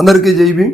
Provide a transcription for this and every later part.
అందరికీ జైబీ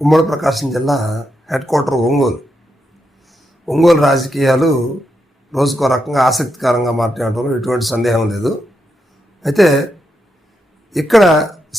ఉమ్మడి ప్రకాశం జిల్లా హెడ్ క్వార్టర్ ఒంగోలు. ఒంగోలు రాజకీయాలు రోజుకో రకంగా ఆసక్తికరంగా మాట్లాడటంలో ఎటువంటి సందేహం లేదు. అయితే ఇక్కడ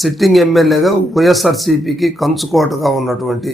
సిట్టింగ్ ఎమ్మెల్యేగా వైఎస్ఆర్సీపీకి కంచుకోటగా ఉన్నటువంటి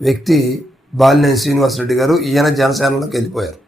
వ్యక్తి బాలినేని శ్రీనివాసరెడ్డి గారు ఈయన జనసేనలోకి వెళ్ళిపోయారు.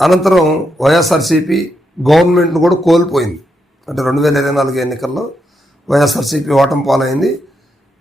అనంతరం వైఎస్ఆర్సీపీ గవర్నమెంట్ను కూడా కోల్పోయింది. అంటే రెండు వేల ఇరవై నాలుగు ఎన్నికల్లో వైఎస్ఆర్సీపీ ఓటమి పాలైంది.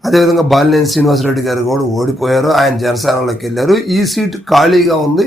అదేవిధంగా బాలినేని శ్రీనివాసరెడ్డి గారు కూడా ఓడిపోయారు. ఆయన జనసేనలోకి వెళ్ళారు. ఈ సీటు ఖాళీగా ఉంది.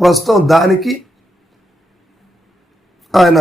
ప్రస్తుతం దానికి ఆయన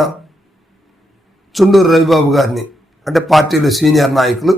చుండూరు రవిబాబు గారిని అంటే పార్టీలో సీనియర్ నాయకులు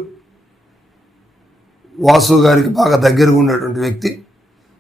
వాసు గారికి బాగా దగ్గరగా ఉన్నటువంటి వ్యక్తి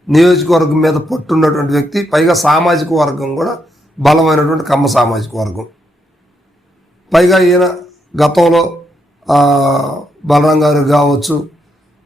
నియోజకవర్గం మీద పట్టున్నటువంటి వ్యక్తి పైగా సామాజిక వర్గం కూడా బలమైనటువంటి కమ్మ సామాజిక వర్గం. పైగా ఈయన గతంలో బలరాం గారు కావచ్చు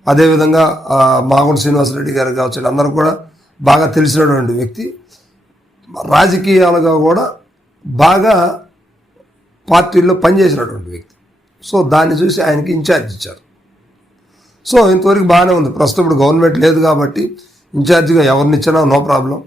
అదేవిధంగా ఆ, మాగుంట శ్రీనివాసరెడ్డి గారు కావచ్చు వీళ్ళందరూ కూడా బాగా తెలిసినటువంటి వ్యక్తి. రాజకీయాలుగా కూడా బాగా పార్టీల్లో పనిచేసినటువంటి వ్యక్తి. సో దాన్ని చూసి ఆయనకి ఇన్ఛార్జ్ ఇచ్చారు. సో ఇంతవరకు బాగానే ఉంది. ప్రస్తుతం ఇప్పుడు గవర్నమెంట్ లేదు కాబట్టి ఇన్ఛార్జిగా ఎవరిని ఇచ్చినా నో ప్రాబ్లం.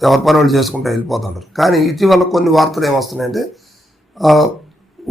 ఎవరి పని వాళ్ళు చేసుకుంటూ వెళ్ళిపోతుంటారు. కానీ ఇటీవల కొన్ని వార్తలు ఏమొస్తున్నాయంటే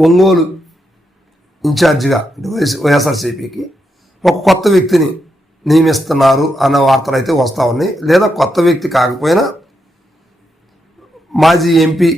ఒంగోలు ఇన్ఛార్జిగా అంటే వైఎస్ వైఎస్ఆర్సీపీకి ఒక కొత్త వ్యక్తిని నియమిస్తున్నారు అన్న వార్తలు అయితే వస్తూ ఉన్నాయి. లేదా కొత్త వ్యక్తి కాకపోయినా మాజీ ఎంపీ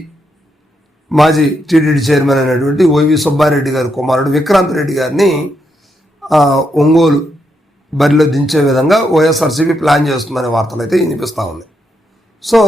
మాజీ టీటీడీ చైర్మన్ అయినటువంటి వైవి సుబ్బారెడ్డి గారి కుమారుడు విక్రాంత్ రెడ్డి గారిని ఒంగోలు బరిలో దించే విధంగా వైఎస్ఆర్సీపీ ప్లాన్ చేస్తుందనే వార్తలు అయితే వినిపిస్తూ ఉన్నాయి. సో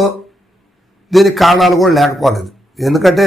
దీనికి కారణాలు కూడా లేకపోలేదు. ఎందుకంటే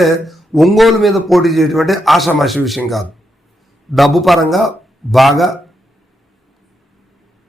ఒంగోలు మీద పోటీ చేయటం అంటే ఆషామాషి విషయం కాదు. డబ్బు పరంగా బాగా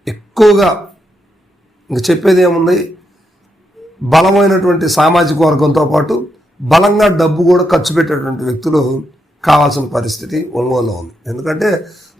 ఎక్కువగా ఇంక చెప్పేది ఏముంది? బలమైనటువంటి సామాజిక వర్గంతో పాటు బలంగా డబ్బు కూడా ఖర్చు పెట్టేటువంటి వ్యక్తులు కావాల్సిన పరిస్థితి ఒంగోలులో ఉంది. ఎందుకంటే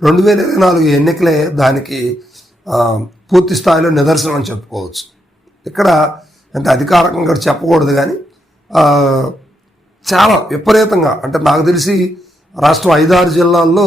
రెండు వేల ఇరవై నాలుగు ఎన్నికలే దానికి పూర్తి స్థాయిలో నిదర్శనం అని చెప్పుకోవచ్చు. ఇక్కడ అంటే అధికారికంగా చెప్పకూడదు కానీ చాలా విపరీతంగా. అంటే నాకు తెలిసి రాష్ట్రం ఐదారు జిల్లాల్లో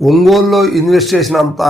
ఒంగోలులో ఇన్వెస్ట్ చేసినంత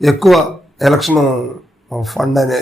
ఎక్కువ ఎలక్షన్ ఫండ్ అనే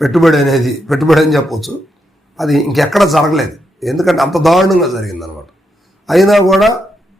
పెట్టుబడి అనేది పెట్టుబడి అని చెప్పవచ్చు అది ఇంకెక్కడ జరగలేదు. ఎందుకంటే అంత దారుణంగా జరిగిందనమాట. అయినా కూడా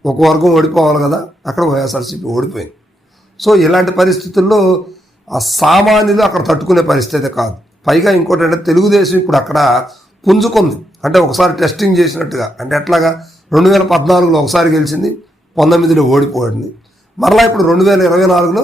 ఒక వర్గం ఓడిపోవాలి కదా అక్కడ వైఎస్ఆర్సీపీ ఓడిపోయింది. సో ఇలాంటి పరిస్థితుల్లో ఆ సామాన్యులు అక్కడ తట్టుకునే పరిస్థితి కాదు. పైగా ఇంకోటి అంటే తెలుగుదేశం ఇప్పుడు అక్కడ పుంజుకుంది. అంటే ఒకసారి టెస్టింగ్ చేసినట్టుగా. అంటే ఎట్లాగా? రెండు వేల పద్నాలుగులో ఒకసారి గెలిచింది పంతొమ్మిదిలో ఓడిపోయింది. మరలా ఇప్పుడు రెండు వేల ఇరవై నాలుగులో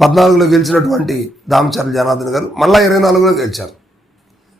పద్నాలుగులో గెలిచినటువంటి దామచర్ల జనార్దన్ గారు మళ్ళీ ఇరవై నాలుగులో గెలిచారు.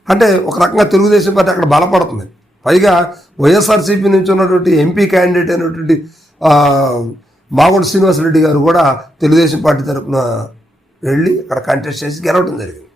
అంటే ఒక రకంగా తెలుగుదేశం పార్టీ అక్కడ బలపడుతుంది. పైగా వైఎస్ఆర్సీపీ నుంచి ఉన్నటువంటి ఎంపీ క్యాండిడేట్ అయినటువంటి మాగుడు శ్రీనివాసరెడ్డి గారు కూడా తెలుగుదేశం పార్టీ తరఫున వెళ్ళి అక్కడ కంటెస్ట్ చేసి గెలవడం జరిగింది.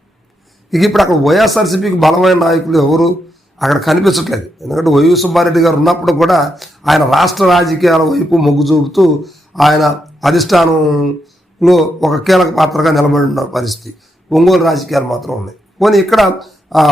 ఇక ఇప్పుడు అక్కడ వైఎస్ఆర్సీపీకి బలమైన నాయకులు ఎవరు అక్కడ కనిపించట్లేదు. ఎందుకంటే వైవి సుబ్బారెడ్డి గారు ఉన్నప్పుడు కూడా ఆయన రాష్ట్ర రాజకీయాల వైపు మొగ్గు చూపుతూ ఆయన అధిష్టానంలో ఒక కీలక పాత్రగా నిలబడిన పరిస్థితి. ఒంగోలు రాజకీయాలు మాత్రం ఉన్నాయి. పోనీ ఇక్కడ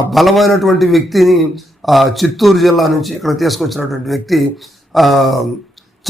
బలమైనటువంటి వ్యక్తిని చిత్తూరు జిల్లా నుంచి ఇక్కడ తీసుకొచ్చినటువంటి వ్యక్తి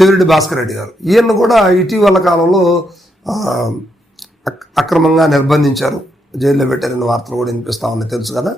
చెవిరెడ్డి భాస్కర్ రెడ్డి గారు. ఈయన కూడా ఇటీవల కాలంలో అక్- అక్రమంగా నిర్బంధించారు. జైల్లో పెట్టారన్న వార్తలు కూడా వినిపిస్తా ఉన్నాయి తెలుసు కదా?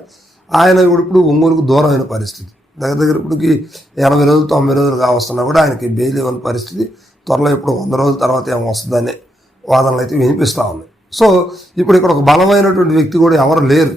ఆయన ఇప్పుడు ఒంగోలుకు దూరమైన పరిస్థితి. దగ్గర దగ్గర ఇప్పటికి ఎనభై రోజులు తొంభై రోజులు కావస్తున్నా కూడా ఆయనకి బెయిల్ ఇవ్వని పరిస్థితి త్వరలో ఇప్పుడు వంద రోజుల తర్వాత ఏమో వస్తుందనే వాదనలు అయితే వినిపిస్తూ ఉన్నాయి సో ఇప్పుడు ఇక్కడ ఒక బలమైనటువంటి వ్యక్తి కూడా ఎవరు లేరు.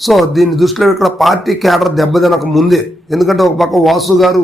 సో దీన్ని దృష్టిలో ఇక్కడ పార్టీ కేడర్ దెబ్బతినక ముందే ఎందుకంటే ఒక పక్క వాసు గారు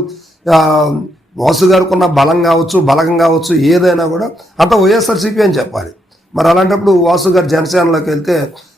వాసు గారికి ఉన్న బలం కావచ్చు బలం కావచ్చు ఏదైనా కూడా అంత వైఎస్ఆర్సీపీ అని చెప్పాలి. మరి అలాంటప్పుడు వాసు గారు జనసేనలోకి వెళ్తే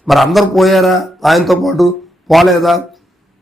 మరి అందరు పోయారా? ఆయనతో పాటు పోలేదా?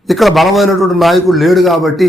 ఇక్కడ బలమైనటువంటి నాయకుడు లేడు కాబట్టి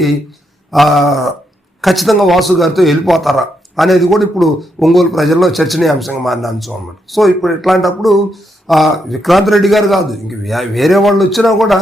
ఖచ్చితంగా వాసు గారితో వెళ్ళిపోతారా అనేది కూడా ఇప్పుడు ఒంగోలు ప్రజల్లో చర్చనీయాంశంగా మారిన అంశం అనమాట సో ఇప్పుడు ఇట్లాంటప్పుడు విక్రాంత్ రెడ్డి గారు కాదు ఇంక వేరే వాళ్ళు వచ్చినా కూడా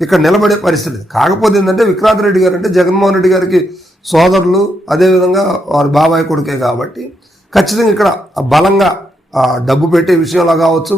ఇక్కడ నిలబడే పరిస్థితి కాకపోతే ఏంటంటే విక్రాంత్ రెడ్డి గారు అంటే జగన్మోహన్ రెడ్డి గారికి సోదరులు అదేవిధంగా వారి బాబాయ్ కొడుకే కాబట్టి ఖచ్చితంగా ఇక్కడ బలంగా డబ్బు పెట్టే విషయంలో కావచ్చు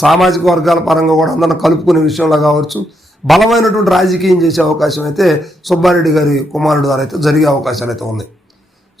సామాజిక వర్గాల పరంగా కూడా అందరిని కలుపుకునే విషయంలో కావచ్చు బలమైనటువంటి రాజకీయం చేసే అవకాశం అయితే సుబ్బారెడ్డి గారి కుమారుడు ద్వారా అయితే జరిగే అవకాశాలు అయితే ఉన్నాయి.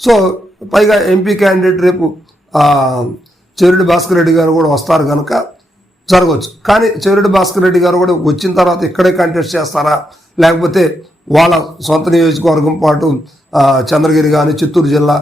సో పైగా ఎంపీ క్యాండిడేట్ రేపు ఆ, భాస్కర్ రెడ్డి గారు కూడా వస్తారు కనుక జరగవచ్చు. కానీ చెవిరెడ్డి భాస్కర్ రెడ్డి గారు కూడా వచ్చిన తర్వాత ఇక్కడే కంటెస్ట్ చేస్తారా? లేకపోతే వాళ్ళ సొంత నియోజకవర్గం పాటు చంద్రగిరి కానీ చిత్తూరు జిల్లా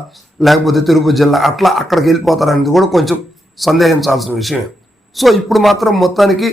లేకపోతే తిరుపతి జిల్లా అట్లా అక్కడికి వెళ్ళిపోతారనేది కూడా కొంచెం సందేహించాల్సిన విషయమే. సో ఇప్పుడు మాత్రం మొత్తానికి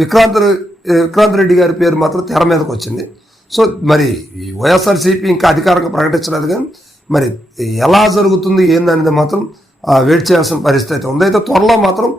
విక్రాంత్ విక్రాంత్ రెడ్డి గారి పేరు మాత్రం తెర మీదకి వచ్చింది. సో మరి ఈ వైఎస్ఆర్సీపీ ఇంకా అధికారంగా ప్రకటించలేదు కానీ మరి ఎలా జరుగుతుంది ఏందనేది మాత్రం వెయిట్ చేయాల్సిన పరిస్థితి అయితే ఉంది. అయితే త్వరలో మాత్రం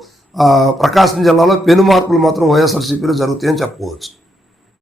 ప్రకాశం జిల్లాలో పెను మార్పులు మాత్రం వైఎస్ఆర్సీపీలో జరుగుతాయని చెప్పుకోవచ్చు.